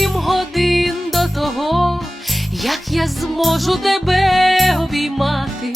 сім годин до того, як я зможу тебе обіймати,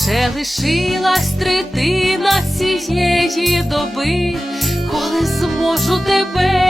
ще лишилась третина цієї доби, коли зможу тебе.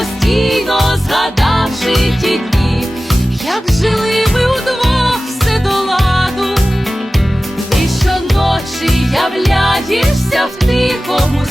Постійно, згадавши ті дні, як жили ми удвох все до ладу. Ти щоночі являєшся в тихому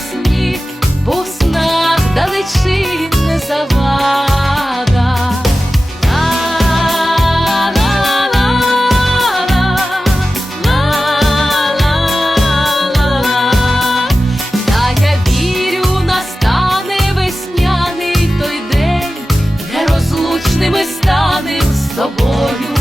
тобою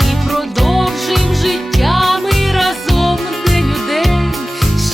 і продовжим життя разом у день,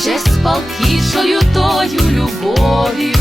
ще з палкішою тою любов'ю.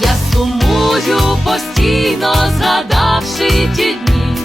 Я сумую постійно, згадавши ті дні,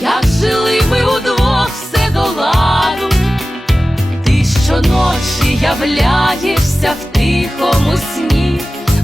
як жили ми удвох все до ладу. Ти щоночі являєшся в тихому сні,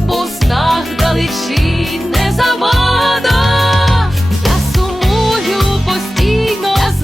бо в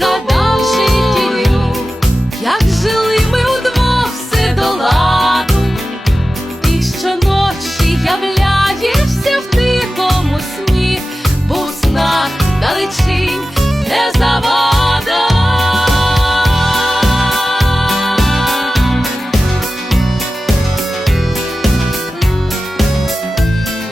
постійно,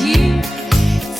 моїх.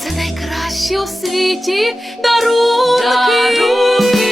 Це найкращі у світі дарунки.